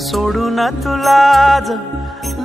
सोडून तुला तुलाज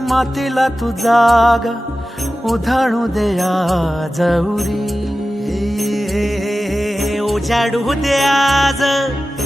मातीला तू जाग उधाणू दया जवरी झाडू दे आज.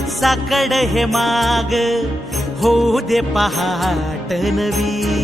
साकड हे माग. होऊ दे पहाट नवी.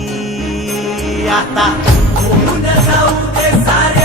आता जाऊ दे सारे